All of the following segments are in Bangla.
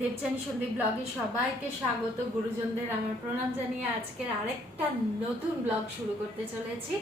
দেবজানি সন্দীপ ব্লগে সবাইকে স্বাগত। গুরুজনদের আমার প্রণাম জানিয়ে আজকের আরেকটা নতুন ব্লগ শুরু করতে চলেছি।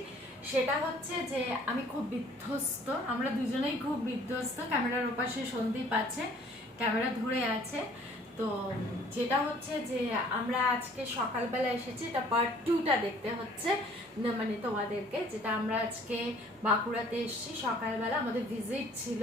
সেটা হচ্ছে যে আমি খুব বিধ্বস্ত, আমরা দুজনেই খুব বিধ্বস্ত। ক্যামেরার ওপাশে সন্দীপ আছে ক্যামেরা ধরে আছে। তো যেটা হচ্ছে যে আমরা আজকে সকালবেলা এসেছি, এটা পার্ট টুটা দেখতে হচ্ছে। মানে তোমাদেরকে, যেটা আমরা আজকে বাঁকুড়াতে এসেছি, সকালবেলা আমাদের ভিজিট ছিল।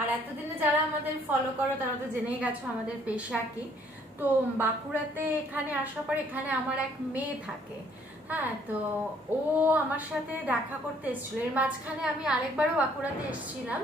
আর এতদিনে যারা আমাদের ফলো করো, তারা তো জেনেই গেছো আমাদের পেশা কি। তো বাঁকুড়াতে এখানে আসার পর এখানে আমার এক মেয়ে থাকে। হ্যাঁ তো ও আমার সাথে দেখা করতে এসেছিল। এর মাঝখানে আমি আরেকবারও বাঁকুড়াতে এসেছিলাম,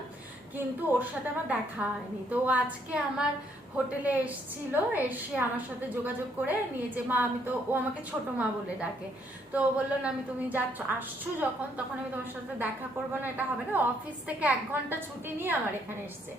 কিন্তু ওর সাথে আমার দেখা হয়নি। তো আজকে আমার হোটেলে এসেছিল, এসে আমার সাথে যোগাযোগ করে নিয়েছে মা, আমি তো, ও আমাকে ছোট মা বলে ডাকে। তো ও বলল, না, আমি, তুমি যাচ্ছ, আসছো যখন, তখন আমি তোমার সাথে দেখা করব না, এটা হবে না। অফিস থেকে এক ঘণ্টা ছুটি নিয়ে আমার এখানে এসছে।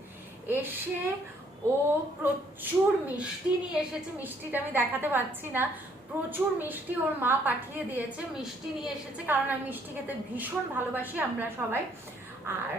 এসে ও প্রচুর মিষ্টি নিয়ে এসেছে, মিষ্টিটা আমি দেখাতে পারছি না। প্রচুর মিষ্টি ওর মা পাঠিয়ে দিয়েছে, মিষ্টি নিয়ে এসেছে, কারণ আমি মিষ্টি খেতে ভীষণ ভালোবাসি আমরা সবাই। আর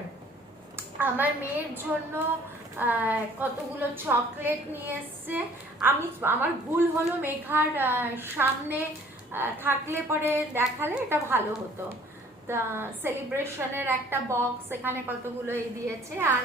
আমার মেয়ের জন্য কতগুলো চকলেট নিয়ে এসছে। আমি, আমার ভুল হলো মেঘার সামনে থাকলে পরে দেখালে এটা ভালো হতো। সেলিব্রেশনের একটা বক্স এখানে কতগুলো এই দিয়েছে। আর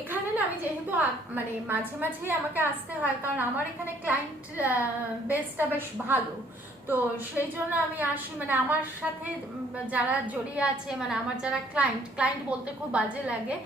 এখানে না, আমি যেহেতু মানে মাঝে মাঝেই আমাকে আসতে হয়, কারণ আমার এখানে ক্লায়েন্ট বেসটা বেশ ভালো। তো সেই জন্য আমি আসি মানে আমার সাথে যারা জড়িয়ে আছে মানে আমার যারা ক্লায়েন্ট ক্লায়েন্ট বলতে খুব বাজে লাগে,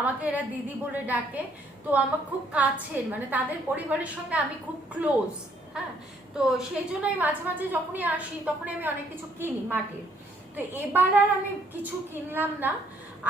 আমাকে এরা দিদি বলে ডাকে। তো আমার খুব কাছের মানে তাদের পরিবারের সঙ্গে আমি খুব ক্লোজ হ্যাঁ? তো সেই জন্য আমি মাঝে মাঝে যখনই আসি, তখনই আমি অনেক কিছু কিনি মাটির তো এবার আর আমি কিছু কিনলাম না।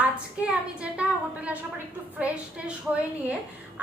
আজকে আমি যেটা হোটেলে আসার একটু ফ্রেশ ট্রেশ হয়ে নিয়ে,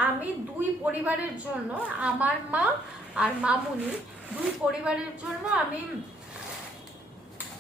আমি দুই পরিবারের জন্য, আমার মা আর মামুনি দুই পরিবারের জন্য আমি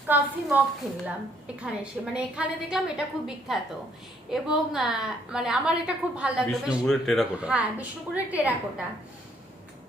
কফি মগ কিনলাম এখানে এসে। মানে এখানে দেখলাম এটা খুব বিখ্যাত। এবং আহ, মানে আমার এটা খুব ভালো লাগল। বিষ্ণুপুরের টেরাকোটা। হ্যাঁ বিষ্ণুপুরের টেরাকোটা।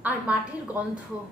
আর মাটির গন্ধ।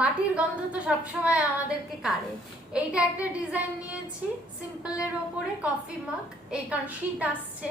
মাটির গন্ধ তো সবসময় আমাদেরকে কাড়ে। এইটা একটা ডিজাইন নিয়েছি সিম্পলের ওপরে কফি মাগ এই কারণ শীত আসছে।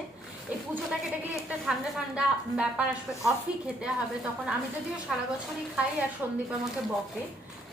এই পুজোটা কেটে গেলে একটা ঠান্ডা ঠান্ডা ব্যাপার আসবে কফি খেতে হবে তখন। আমি যদিও সারা বছরই খাই আর সন্দীপ আমাকে বকে।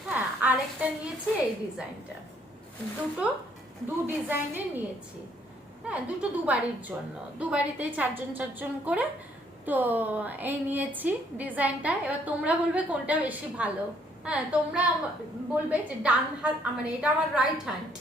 হ্যাঁ আরেকটা নিয়েছি এই ডিজাইনটা। দুটো, দু ডিজাইনের নিয়েছি। হ্যাঁ দুটো দু বাড়ির জন্য। দু বাড়িতেই চারজন চারজন করে। তো এই নিয়েছি ডিজাইনটা। এবার তোমরা বলবে কোনটা বেশি ভালো। হ্যাঁ তোমরা বলবে যে ডান হাত মানে এটা আমার রাইট হ্যান্ড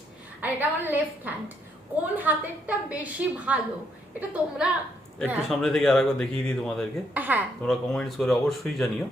আর এটা আমার লেফট হ্যান্ড কোন হাতেরটা বেশি ভালো? এটা তোমরা একটু হ্যাঁ, সামনে থেকে আর একবার দেখিয়ে দিই তোমাদেরকে। হ্যাঁ। তোমরা কমেন্টস করে অবশ্যই জানিও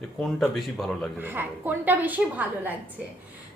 যে কোনটা বেশি ভালো লাগছে হ্যাঁ কোনটা বেশি ভালো লাগছে?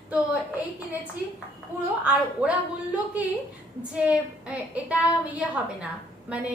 তো এই কিনেছি পুরো। আর ওরা বলল কি যে এটা ইয়ে হবে না। মানে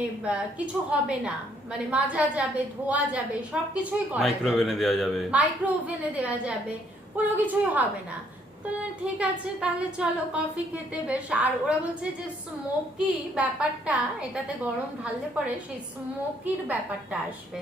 কিছু হবে না। মানে মাজা যাবে ধোয়া যাবে সবকিছুই করা মাইক্রোওভেনে দেওয়া যাবে। মাইক্রো ওভেনে দেওয়া যাবে। কোনো কিছুই হবে না। তো ঠিক আছে তাহলে চলো কফি খেতে বেশ। আর ওরা বলছে যে স্মোকি ব্যাপারটা এটাতে গরম ঢাললে পরে সেই স্মোকির ব্যাপারটা আসবে।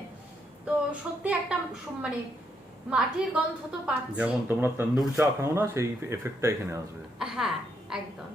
তো সত্যি একটা মানে মাটির গন্ধ তো পাচ্ছি। যেমন তোমরা তন্দুর চা খাও না সেই এফেক্টটা এখানে আসবে। হ্যাঁ একদম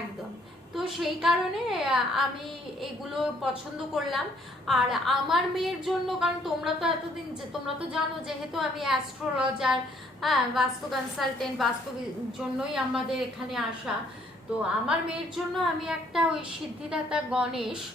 একদম। তো সেই কারণে আমি এগুলো পছন্দ করলাম। আর আমার মেয়ের জন্য, কারণ তোমরা তো এতদিন যে- তোমরা তো জানো, যেহেতু আমি অ্যাস্ট্রোলজার হ্যাঁ বাস্তু কনসালটেন্ট বাস্তু জন্যই আমাদের এখানে আসা। তো আমার মেয়ের জন্য আমি একটা ওই সিদ্ধিদাতা গণেশ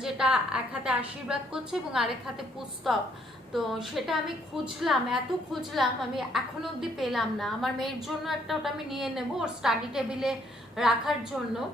যেটা এক হাতে আশীর্বাদ করছে এবং আরেক হাতে পুস্তক। তো সেটা আমি খুঁজলাম, এত খুঁজলাম, আমি এখনও অবধি পেলাম না। আমার মেয়ের জন্য একটা ওটা আমি নিয়ে নেব ওর স্টাডি টেবিলে রাখার জন্য।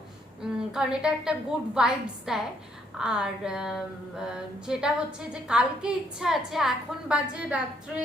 কারণ এটা একটা গুড ভাইবস দেয়। আর যেটা হচ্ছে যে কালকে ইচ্ছা আছে, এখন বাজে রাত্রে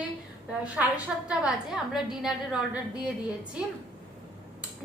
সাড়ে সাতটা বাজে, আমরা ডিনারের অর্ডার দিয়ে দিয়েছি।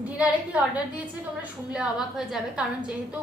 ডিনারে কি অর্ডার দিয়েছি তোমরা শুনলে অবাক হয়ে যাবে, কারণ যেহেতু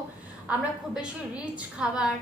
আমরা খুব বেশি রিচ খাবার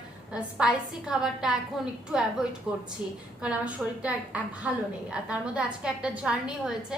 স্পাইসি খাবারটা এখন একটু অ্যাভয়েড করছি, কারণ আমার শরীরটা ভালো নেই। আর তার মধ্যে আজকে একটা জার্নি হয়েছে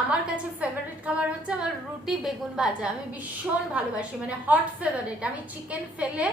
আমার কাছে ফেভারিট খাবার হচ্ছে আমার রুটি বেগুন ভাজা। আমি ভীষণ ভালোবাসি মানে হট ফেভারিট আমি চিকেন ফেলে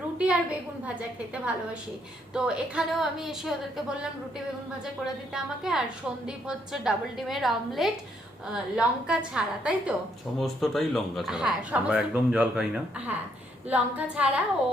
রুটি আর বেগুন ভাজা খেতে ভালোবাসি। তো এখানেও আমি এসে ওদেরকে বললাম রুটি বেগুন ভাজা করে দিতে আমাকে। আর সন্দীপ হচ্ছে ডাবল ডিমের অমলেট লঙ্কা ছাড়া তাই তো? সমস্তটাই লঙ্কা ছাড়া। হ্যাঁ, আমরা একদম ঝাল খাই না। হ্যাঁ লঙ্কা ছাড়া ও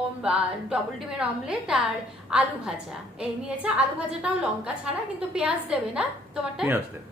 ডবল ডিমের অমলেট আর আলু ভাজা। এই নিয়েছে আলু ভাজাটাও লঙ্কা ছাড়া কিন্তু পেঁয়াজ দেবে না তোমারটা?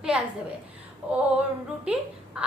পেঁয়াজ দেবে। ও রুটি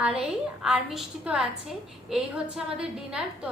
আর এই আর মিষ্টি তো আছে। এই হচ্ছে আমাদের ডিনার তো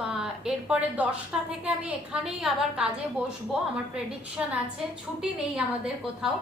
এরপরে দশটা থেকে আমি এখানেই আবার কাজে বসবো। আমার প্রেডিকশন আছে, ছুটি নেই আমাদের কোথাও।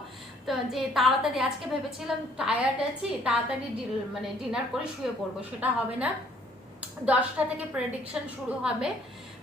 তো যে তাড়াতাড়ি, আজকে ভেবেছিলাম টায়ার্ড আছি, তাড়াতাড়ি মানে ডিনার করে শুয়ে পড়ব, সেটা হবে না। দশটা থেকে প্রেডিকশন শুরু হবে।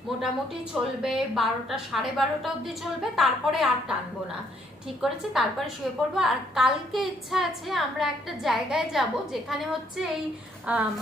মোটামুটি চলবে বারোটা, সাড়ে বারোটা অবধি চলবে, তারপরে আর টানবো না। ঠিক করেছি, তারপরে শুয়ে পড়ব। আর কালকে ইচ্ছা আছে, আমরা একটা জায়গায় যাব যেখানে হচ্ছে এই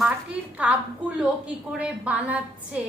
মাটির কাপগুলো কি করে বানাচ্ছে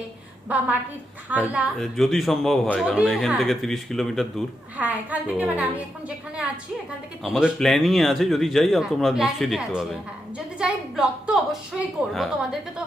বা মাটির থালা যদি সম্ভব হয় কারণ এখান হ্যাঁ। থেকে তিরিশ কিলোমিটার দূর হ্যাঁ এখান থেকে মানে আমি এখন যেখানে আছি এখান থেকে আমাদের প্ল্যানিং এ আছে যদি যাই হ্যাঁ, তোমরা নিশ্চয়ই দেখতে পাবে হ্যাঁ যদি যাই ব্লগ তো অবশ্যই করব হ্যাঁ। তোমাদেরকে তো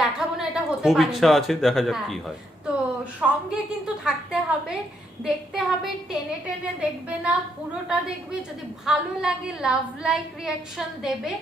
দেখাবো না এটা হতে খুব ইচ্ছা আছে দেখা যাক হ্যাঁ। কি হয় তো সঙ্গে কিন্তু থাকতে হবে দেখতে হবে টেনে টেনে দেখবে না পুরোটা দেখবে যদি ভালো লাগে লাভ লাইক রিয়াকশন দেবে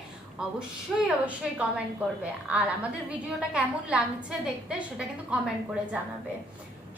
অবশ্যই অবশ্যই কমেন্ট করবে। আর আমাদের ভিডিওটা কেমন লাগছে দেখতে, সেটা কিন্তু কমেন্ট করে জানাবে।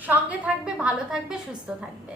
সঙ্গে থাকবে, ভালো থাকবে, সুস্থ থাকবে।